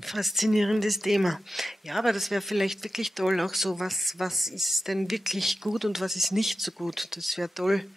faszinierendes Thema. Ja, aber das wäre vielleicht wirklich toll, auch so, was, was ist denn wirklich gut und was ist nicht so gut. Das wäre toll.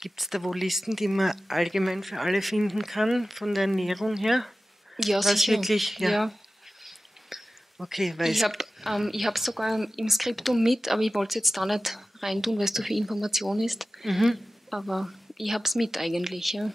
Gibt es da wohl Listen, die man allgemein für alle finden kann, von der Ernährung her? Ja, was sicher. Wirklich, ja. ja. Okay, weil ich habe ähm, hab sogar im Skriptum mit, aber ich wollte es jetzt da nicht reintun, weil es zu viel Information ist. Mhm. Aber ich habe es mit eigentlich, ja.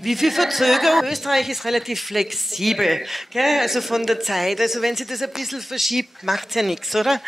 Wie viel Verzögerung? Österreich ist relativ flexibel, gell? also von der Zeit. Also wenn sie das ein bisschen verschiebt, macht es ja nichts, oder?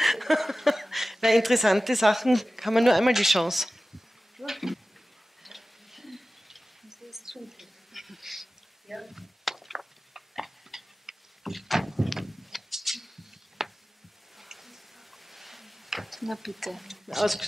Weil interessante Sachen kann man nur einmal die Chance. Na bitte.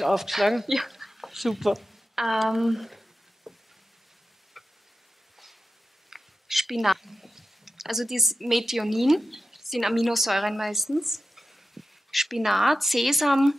aufgeschlagen? Ja. Super. Ähm, Spinat. Also das Methionin sind Aminosäuren meistens. Spinat, Sesam,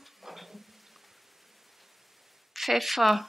Pfeffer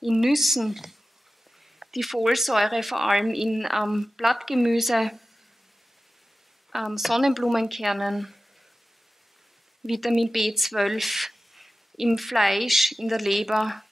in Nüssen, die Folsäure vor allem in ähm, Blattgemüse, ähm, Sonnenblumenkernen, Vitamin B12 im Fleisch, in der Leber,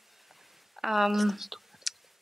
ähm,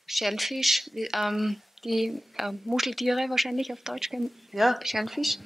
Schellfisch, ähm, die äh, Muscheltiere wahrscheinlich auf Deutsch, ja. Schellfisch,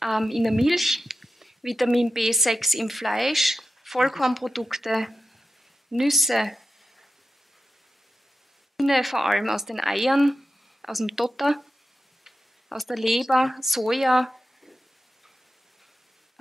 ähm, in der Milch, Vitamin B6 im Fleisch, Vollkornprodukte, Nüsse, vor allem aus den Eiern, aus dem Dotter, aus der Leber, Soja.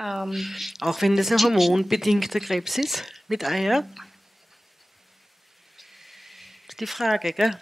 Ähm, Auch wenn das ein hormonbedingter Krebs ist, mit Eier? Die Frage, gell?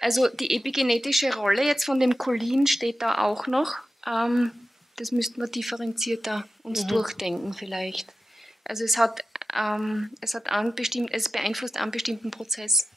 Also die epigenetische Rolle jetzt von dem Cholin steht da auch noch. Ähm, das müssten wir differenzierter uns mhm. durchdenken vielleicht. Also es hat, ähm, es hat einen bestimmt, es beeinflusst einen bestimmten Prozess.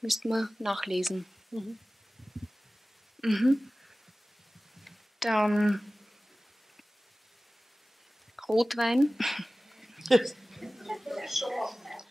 Müssten wir nachlesen. Mhm. Mhm. Dann Rotwein.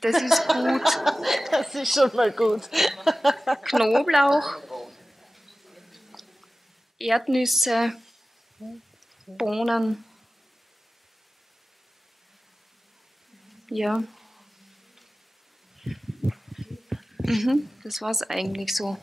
Das ist gut. Das ist schon mal gut. Knoblauch, Erdnüsse, Bohnen. Ja. Mhm, das war es eigentlich so.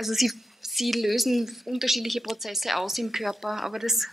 Also sie, sie lösen unterschiedliche Prozesse aus im Körper, aber das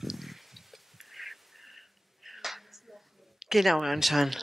genau anschauen.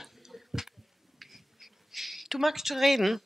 Du magst schon reden.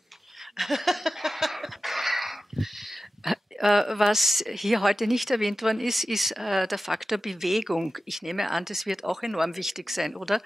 Äh, was hier heute nicht erwähnt worden ist, ist äh, der Faktor Bewegung. Ich nehme an, das wird auch enorm wichtig sein, oder?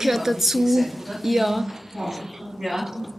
Gehört dazu, ja.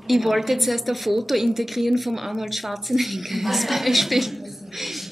Ich wollte jetzt erst ein Foto integrieren vom Arnold Schwarzenegger als Beispiel,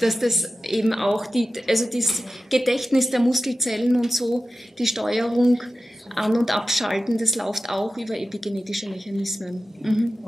dass das eben auch die, also das Gedächtnis der Muskelzellen und so, die Steuerung an- und abschalten, das läuft auch über epigenetische Mechanismen. Mhm.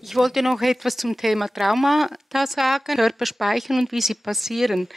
Ich wollte noch etwas zum Thema Traumata sagen, Körper speichern und wie sie passieren.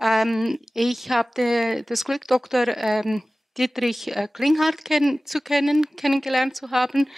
Ähm, ich habe das Glück, Dr. Ähm, Dietrich äh, Klinghardt kenn, zu kennen, kennengelernt zu haben.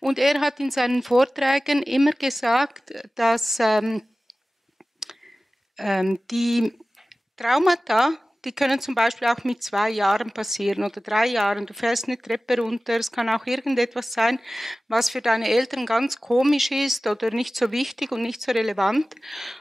Und er hat in seinen Vorträgen immer gesagt, dass ähm, ähm die Traumata die können zum Beispiel auch mit zwei Jahren passieren oder drei Jahren. Du fährst eine Treppe runter. Es kann auch irgendetwas sein, was für deine Eltern ganz komisch ist oder nicht so wichtig und nicht so relevant.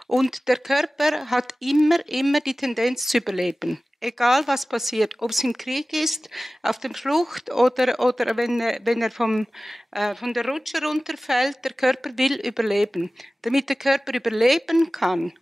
Und der Körper hat immer, immer die Tendenz zu überleben. Egal was passiert, ob es im Krieg ist, auf der Flucht oder, oder wenn, wenn er vom, äh, von der Rutsche runterfällt, der Körper will überleben. Damit der Körper überleben kann,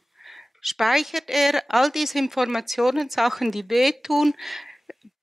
speichert er all diese Informationen, Sachen, die wehtun,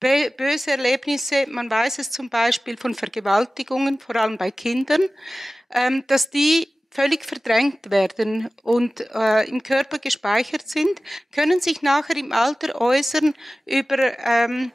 böse Erlebnisse, man weiß es zum Beispiel von Vergewaltigungen, vor allem bei Kindern, ähm, dass die völlig verdrängt werden und äh, im Körper gespeichert sind, können sich nachher im Alter äußern über ähm,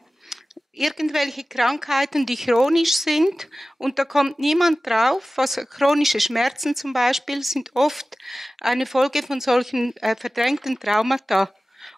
irgendwelche Krankheiten, die chronisch sind und da kommt niemand drauf. Also chronische Schmerzen zum Beispiel sind oft eine Folge von solchen äh, verdrängten Traumata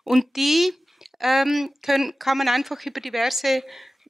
und die ähm, können, kann man einfach über diverse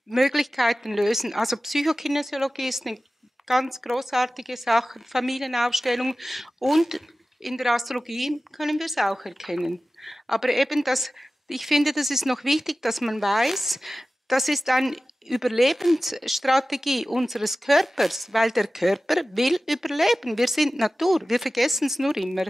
Möglichkeiten lösen. Also Psychokinesiologie ist eine ganz großartige Sache, Familienaufstellung und in der Astrologie können wir es auch erkennen. Aber eben das, ich finde, das ist noch wichtig, dass man weiß, das ist eine Überlebensstrategie unseres Körpers, weil der Körper will überleben. Wir sind Natur, wir vergessen es nur immer.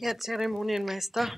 Herr Zeremonienmeister,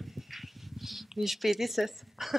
wie spät ist es?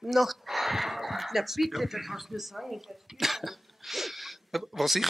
Noch, ja bitte, da kannst du mir sagen. Was ich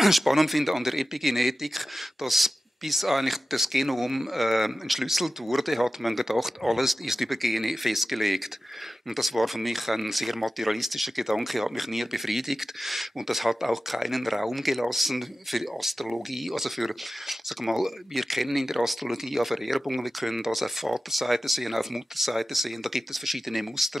spannend finde an der Epigenetik, dass bis eigentlich das Genom äh, entschlüsselt wurde, hat man gedacht, alles ist über Gene festgelegt. Und das war für mich ein sehr materialistischer Gedanke, hat mich nie befriedigt. Und das hat auch keinen Raum gelassen für Astrologie, also für, sag mal, wir kennen in der Astrologie ja Vererbungen, wir können das auf Vaterseite sehen, auf Mutterseite sehen, da gibt es verschiedene Muster,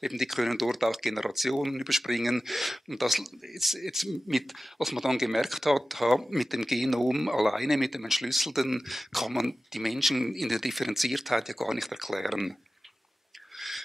eben die können dort auch Generationen überspringen. Und das jetzt, jetzt mit, was man dann gemerkt hat, mit dem Genom alleine, mit dem Entschlüsseln, Verschlüsselten kann man die Menschen in der Differenziertheit ja gar nicht erklären.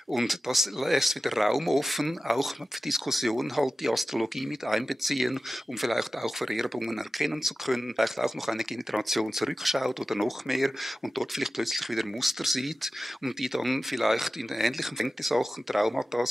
Und das lässt wieder Raum offen, auch für Diskussionen halt die Astrologie mit einbeziehen, um vielleicht auch Vererbungen erkennen zu können, vielleicht auch noch eine Generation zurückschaut oder noch mehr und dort vielleicht plötzlich wieder Muster sieht und die dann vielleicht in ähnlichen Sachen, Traumata,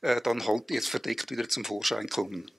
äh, dann halt jetzt verdeckt wieder zum Vorschein kommen.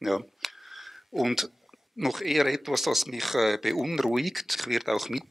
Ja. Und noch eher etwas, das mich äh, beunruhigt. Ich werde auch mit.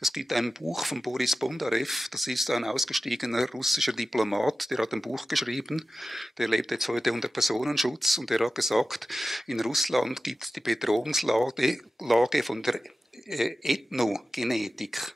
Es gibt ein Buch von Boris Bondarev, das ist ein ausgestiegener russischer Diplomat, der hat ein Buch geschrieben, der lebt jetzt heute unter Personenschutz und der hat gesagt, in Russland gibt es die Bedrohungslage Lage von der äh, Ethnogenetik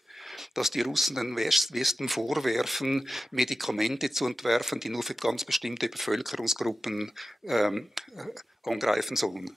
dass die Russen den Westen vorwerfen, Medikamente zu entwerfen, die nur für ganz bestimmte Bevölkerungsgruppen ähm, äh, angreifen sollen.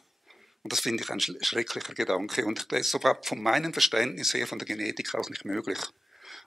Und das finde ich ein schrecklicher Gedanke. Und das ist überhaupt von meinem Verständnis her von der Genetik auch nicht möglich.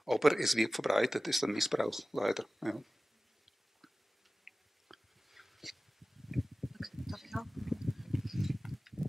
Aber es wird verbreitet, ist ein Missbrauch, leider. Ja.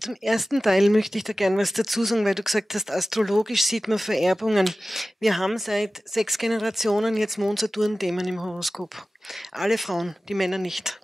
Zum ersten Teil möchte ich da gerne was dazu sagen, weil du gesagt hast, astrologisch sieht man Vererbungen. Wir haben seit sechs Generationen jetzt Mond-Saturn-Themen im Horoskop. Alle Frauen, die Männer nicht.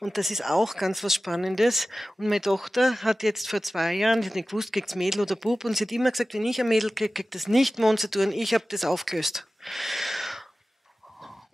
Und das ist auch ganz was Spannendes. Und meine Tochter hat jetzt vor zwei Jahren, die hat nicht gewusst, kriegt Mädel oder Bub, und sie hat immer gesagt, wenn ich ein Mädel kriege, kriegt das nicht Monsaturn, ich habe das aufgelöst.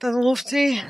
Dann ruft sie,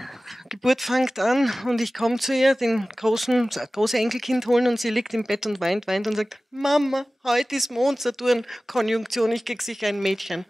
Geburt fängt an und ich komme zu ihr, den großen, das große Enkelkind holen und sie liegt im Bett und weint, weint und sagt, Mama, heute ist Mond-Saturn-Konjunktion, ich krieg sicher ein Mädchen.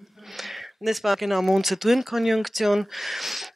Und es war genau Mond-Saturn-Konjunktion.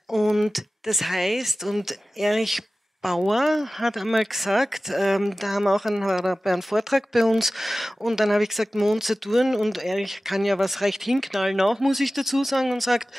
Und das heißt, und Erich Bauer hat einmal gesagt, ähm, da haben wir auch einen, einen Vortrag bei uns und dann habe ich gesagt, Mond, Saturn und er kann ja was recht hinknallen auch, muss ich dazu sagen und sagt,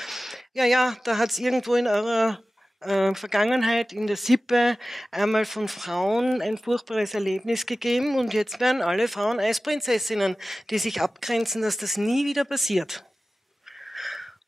ja, ja, da hat es irgendwo in eurer äh, Vergangenheit in der Sippe einmal von Frauen ein furchtbares Erlebnis gegeben und jetzt werden alle Frauen Eisprinzessinnen, die sich abgrenzen, dass das nie wieder passiert.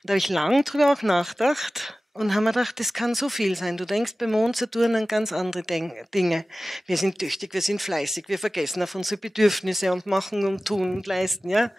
da habe ich lang drüber auch nachgedacht und haben wir gedacht, das kann so viel sein. Du denkst bei Mond, Saturn an ganz andere Dinge. Wir sind tüchtig, wir sind fleißig, wir vergessen auf unsere Bedürfnisse und machen und tun und leisten, ja.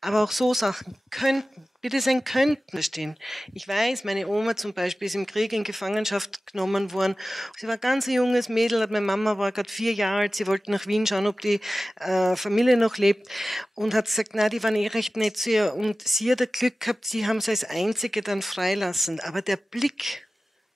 Aber auch so Sachen könnten, bitte sein könnten stehen. Ich weiß, meine Oma zum Beispiel ist im Krieg in Gefangenschaft genommen worden. Sie war ein ganz junges Mädel, meine Mama war gerade vier Jahre alt, sie wollte nach Wien schauen, ob die äh, Familie noch lebt und hat gesagt, na, die waren eh recht nett zu ihr und sie hat das Glück gehabt, sie haben sie als Einzige dann freilassen. Aber der Blick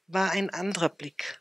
war ein anderer Blick.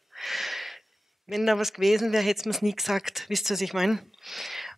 Wenn da was gewesen wäre, hätte man es nie gesagt. Wisst ihr, was ich meine?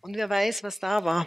Und wer weiß, was da war.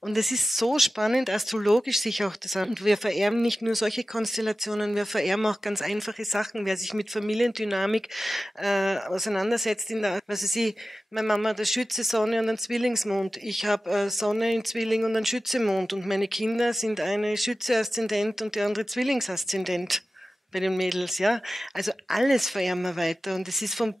Und es ist so spannend, astrologisch sich auch das an. Und wir vererben nicht nur solche Konstellationen, wir vererben auch ganz einfache Sachen. Wer sich mit Familiendynamik äh, auseinandersetzt, in der, was weiß ich, meine Mama hat eine Schütze Sonne und einen Zwillingsmond. Ich habe äh, Sonne in Zwilling und einen Schützemond. Und meine Kinder sind eine Schütze-Aszendent und die andere Zwillingsaszendent. bei den Mädels, ja. Also alles vererben wir weiter. Und es ist von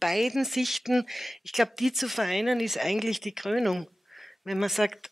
beiden Sichten, ich glaube, die zu vereinen, ist eigentlich die Krönung. Wenn man sagt,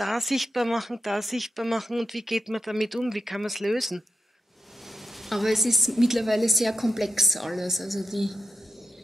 da sichtbar machen, da sichtbar machen und wie geht man damit um, wie kann man es lösen? Aber es ist mittlerweile sehr komplex alles. Also die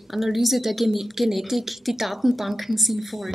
Analyse der Genetik, die Datenbanken sind voll.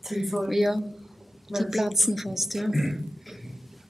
Sind voll. Ja, die platzen fast, ja.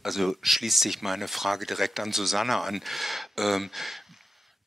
Also schließt sich meine Frage direkt an Susanne an. Ähm,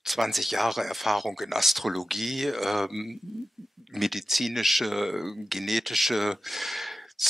20 Jahre Erfahrung in Astrologie, ähm, medizinische, genetische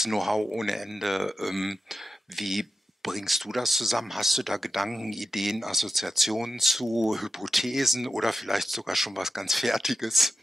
Know-how ohne Ende. Ähm, wie bringst du das zusammen? Hast du da Gedanken, Ideen, Assoziationen zu, Hypothesen oder vielleicht sogar schon was ganz Fertiges?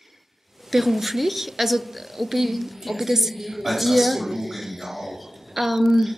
Beruflich? Also ob ich, ob ich das... Als Astrologin ja auch. Ähm,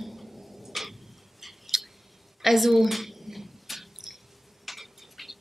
also,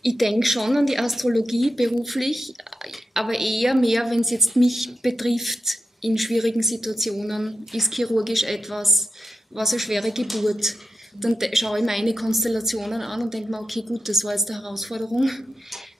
ich denke schon an die Astrologie beruflich, aber eher mehr, wenn es jetzt mich betrifft in schwierigen Situationen. Ist chirurgisch etwas, was eine schwere Geburt? Dann schaue ich meine Konstellationen an und denke mir, okay, gut, das war jetzt eine Herausforderung.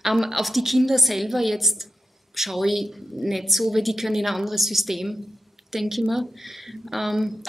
Ähm, auf die Kinder selber jetzt schaue ich nicht so, weil die können in ein anderes System, denke ich mir. Ähm,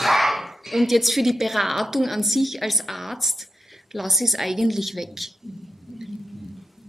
und jetzt für die Beratung an sich als Arzt lasse ich es eigentlich weg.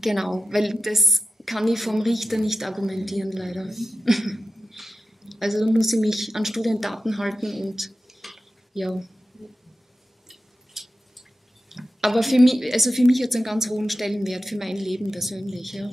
Genau, weil das kann ich vom Richter nicht argumentieren, leider. Also da muss ich mich an Studiendaten halten und ja. Aber für mich, also für mich hat es einen ganz hohen Stellenwert für mein Leben persönlich, ja.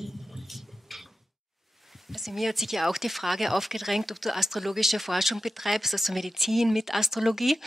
Also mir hat sich ja auch die Frage aufgedrängt, ob du astrologische Forschung betreibst, also Medizin mit Astrologie.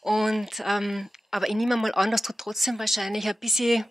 Und, ähm, aber ich nehme mal an, dass du trotzdem wahrscheinlich ein bisschen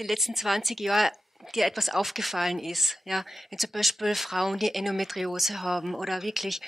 die letzten 20 Jahre dir etwas aufgefallen ist. Ja, wenn zum Beispiel Frauen, die Endometriose haben oder wirklich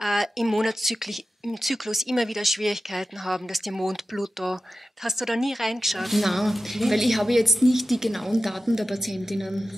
äh, im Monatszyklus im Zyklus immer wieder Schwierigkeiten haben, dass die Mondblut da. Hast du da nie reingeschaut? Nein, weil ich habe jetzt nicht die genauen Daten der Patientinnen.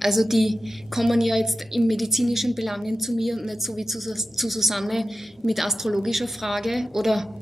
Also die kommen ja jetzt im medizinischen Belangen zu mir und nicht so wie zu, zu Susanne mit astrologischer Frage oder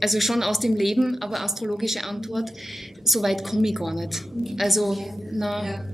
also schon aus dem Leben, aber astrologische Antwort, so weit komme ich gar nicht. Also, na,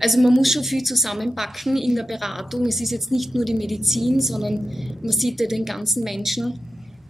also man muss schon viel zusammenpacken in der Beratung. Es ist jetzt nicht nur die Medizin, sondern man sieht ja den ganzen Menschen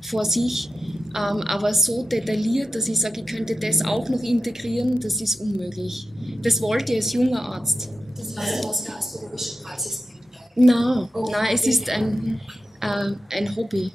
vor sich. Ähm, aber so detailliert, dass ich sage, ich könnte das auch noch integrieren, das ist unmöglich. Das wollte ich als junger Arzt. Das heißt, aus der astrologischen Praxis? Nein, oh, nein, es ist ein, äh, ein Hobby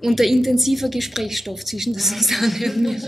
und ein intensiver Gesprächsstoff zwischen der Susanne und mir.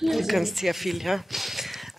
Du kannst sehr viel, ja.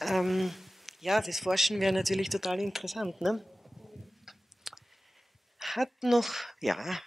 Ähm, ja, das Forschen wäre natürlich total interessant. Ne? Hat noch, ja.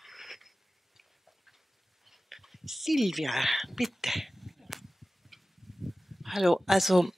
Silvia, bitte. Hallo, also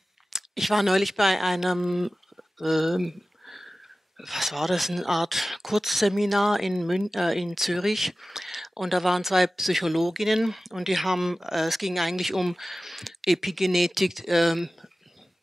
ich war neulich bei einem ähm, was war das, eine Art Kurzseminar in, Mün äh, in Zürich. Und da waren zwei Psychologinnen und die haben, äh, es ging eigentlich um Epigenetik äh,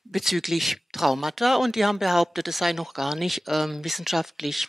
bezüglich Traumata und die haben behauptet, es sei noch gar nicht ähm, wissenschaftlich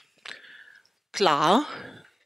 klar,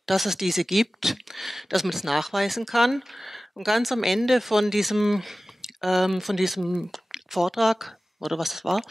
dass es diese gibt, dass man das nachweisen kann. Und ganz am Ende von diesem, ähm, von diesem Vortrag, oder was es war,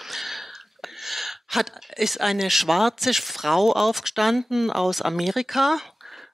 hat, ist eine schwarze Frau aufgestanden aus Amerika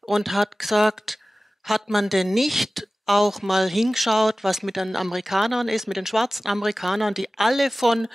und hat gesagt, hat man denn nicht auch mal hingeschaut, was mit den Amerikanern ist, mit den schwarzen Amerikanern, die alle von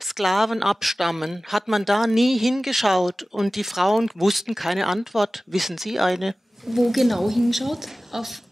Sklaven abstammen, hat man da nie hingeschaut und die Frauen wussten keine Antwort. Wissen Sie eine? Wo genau hingeschaut? Auf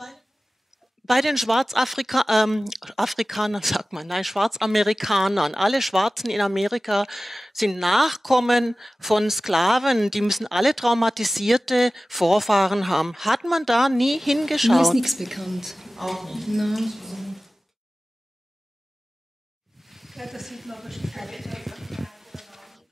bei den Schwarzafrikanern, ähm, sagt man, nein, Schwarzamerikanern, alle Schwarzen in Amerika sind Nachkommen von Sklaven, die müssen alle traumatisierte Vorfahren haben. Hat man da nie hingeschaut? Mir ist nichts bekannt. Auch nicht. Nein. Ja, das sieht man aber schon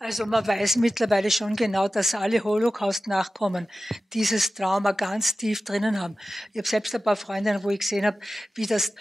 also man weiß mittlerweile schon genau, dass alle Holocaust-Nachkommen dieses Trauma ganz tief drinnen haben. Ich habe selbst ein paar Freundinnen, wo ich gesehen habe, wie das,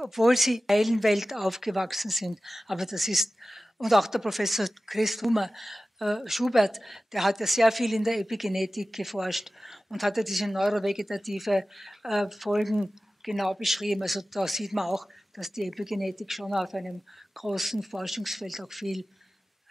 obwohl sie in der Welt aufgewachsen sind, aber das ist, und auch der Professor Chris Hummer, äh, Schubert, der hat ja sehr viel in der Epigenetik geforscht und hat ja diese neurovegetative äh, Folgen genau beschrieben. Also da sieht man auch, dass die Epigenetik schon auf einem großen Forschungsfeld auch viel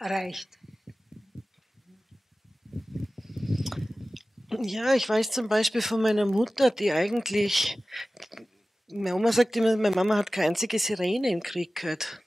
erreicht. Ja, ich weiß zum Beispiel von meiner Mutter, die eigentlich, meine Oma sagt immer, meine Mama hat keine einzige Sirene im Krieg gehört.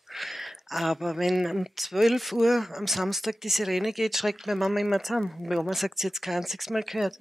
Aber wenn um 12 Uhr am Samstag die Sirene geht, schreckt meine Mama immer zusammen. Meine Oma sagt, sie jetzt kein einziges Mal gehört.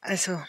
Also.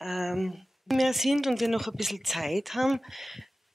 Ähm, mehr sind und wir noch ein bisschen Zeit haben,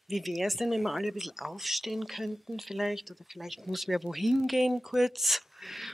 wie wäre es denn, wenn wir alle ein bisschen aufstehen könnten vielleicht? Oder vielleicht muss wer wohin gehen kurz?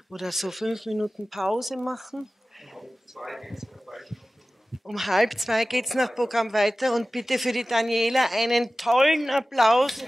Oder so fünf Minuten Pause machen? Um halb zwei geht es nach Programm weiter und bitte für die Daniela einen tollen Applaus.